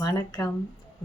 வணக்கம்.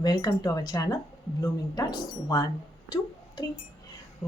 Welcome to our channel blooming dots one two three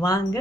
வாங்க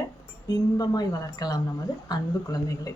இன்பமாய் வளர்க்கலாம் நமது அன்பு குழந்தைகளை.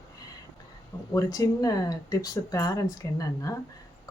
ஒரு சின்ன டிப்ஸு பேரண்ட்ஸ்க்கு என்னென்னா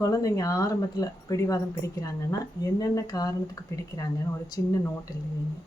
குழந்தைங்க ஆரம்பத்தில் பிடிவாதம் பிடிக்கிறாங்கன்னா என்னென்ன காரணத்துக்கு பிடிக்கிறாங்கன்னு ஒரு சின்ன நோட் எழுதுவீங்க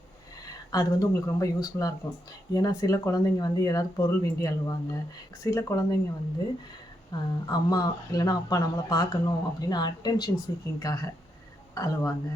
அது வந்து உங்களுக்கு ரொம்ப யூஸ்ஃபுல்லாக இருக்கும். ஏன்னா சில குழந்தைங்க வந்து ஏதாவது பொருள் வேண்டி அழுவாங்க சில குழந்தைங்க வந்து அம்மா இல்லைன்னா அப்பா நம்மளை பார்க்கணும் அப்படின்னு அட்டென்ஷன் சீக்கிங்காக அழுவாங்க.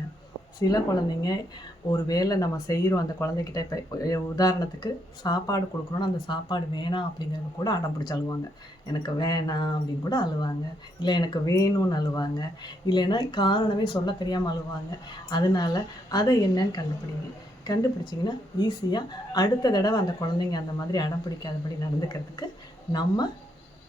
சில குழந்தைங்க ஒரு வேளை நம்ம செய்கிறோம் அந்த குழந்தைகிட்ட இப்போ உதாரணத்துக்கு சாப்பாடு கொடுக்குறோன்னா அந்த சாப்பாடு வேணாம் அப்படிங்கிறது கூட அடம் பிடிச்சி அழுவாங்க. எனக்கு வேணாம் அப்படின்னு கூட அழுவாங்க. இல்லை எனக்கு வேணும்னு அழுவாங்க. இல்லைன்னா காரணமே சொல்ல தெரியாமல் அழுவாங்க. அதனால அதை என்னன்னு கண்டுபிடிங்க. கண்டுபிடிச்சிங்கன்னா ஈஸியாக அடுத்த தடவை அந்த குழந்தைங்க அந்த மாதிரி அடம் பிடிக்காதபடி நடந்துக்கிறதுக்கு நம்ம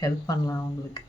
ஹெல்ப் பண்ணலாம் அவங்களுக்கு.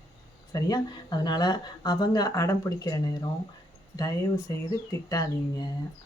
சரியா? அதனால் அவங்க அடம் பிடிக்கிற நேரம் தயவு செய்து திட்டாதீங்க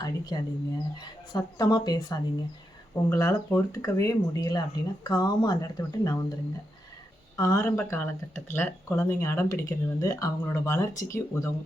அடிக்காதீங்க சத்தமாக பேசாதீங்க. உங்களால் பொறுத்துக்கவே முடியலை அப்படின்னா காமாக அந்த இடத்த விட்டு நவந்துருங்க ஆரம்ப காலகட்டத்தில் குழந்தைங்க அடம் பிடிக்கிறது வந்து அவங்களோட வளர்ச்சிக்கு உதவும்.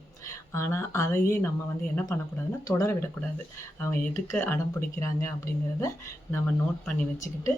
ஆனால் அதையே நம்ம வந்து என்ன பண்ணக்கூடாதுன்னா தொடர விடக்கூடாது. அவங்க எதுக்கு அடம் பிடிக்கிறாங்க அப்படிங்கிறத நம்ம நோட் பண்ணி வச்சுக்கிட்டு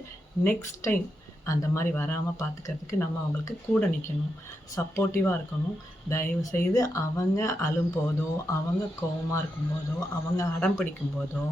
நெக்ஸ்ட் டைம் அந்த மாதிரி வராமல் பார்த்துக்கிறதுக்கு நம்ம அவங்களுக்கு கூட நிற்கணும் சப்போர்ட்டிவாக இருக்கணும். தயவு செய்து அவங்க அழும்போதோ அவங்க கோவமாக இருக்கும்போதோ அவங்க அடம் பிடிக்கும் போதோ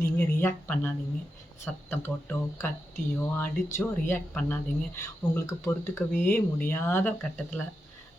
நீங்கள் ரியாக்ட் பண்ணாதீங்க. சத்தம் போட்டோ கத்தியோ அடித்தோ ரியாக்ட் பண்ணாதீங்க. உங்களுக்கு பொறுத்துக்கவே முடியாத கட்டத்தில்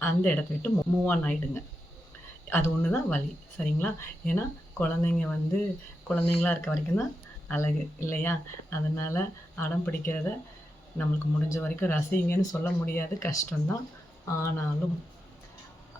அந்த இடத்த விட்டு மூவ் ஆன் ஆகிடுங்க அது ஒன்று தான் வழி சரிங்களா? ஏன்னா குழந்தைங்க வந்து குழந்தைங்களா இருக்க வரைக்கும் தான் அழகு இல்லையா? அதனால் அடம் பிடிக்கிறத நம்மளுக்கு முடிஞ்ச வரைக்கும் ரசிங்கன்னு சொல்ல முடியாது கஷ்டம்தான். ஆனாலும்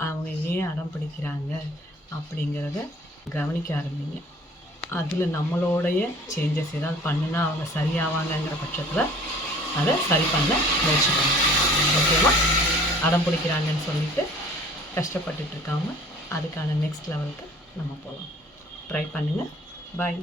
அவங்க ஏன் அடம் பிடிக்கிறாங்க அப்படிங்கிறத கவனிக்க ஆரம்பிங்க. அதில் நம்மளோடைய சேஞ்சஸ் ஏதாவது பண்ணினா அவங்க சரியாவாங்கங்கிற பட்சத்தில் அதை சரி பண்ண முயற்சி பண்ணுங்க ஓகேவா அடம் பிடிக்கிறாங்கன்னு சொல்லிட்டு கஷ்டப்பட்டுட்ருக்காமல் அதுக்கான நெக்ஸ்ட் லெவலுக்கு நம்ம போகலாம் ட்ரை பண்ணுங்கள் பாய்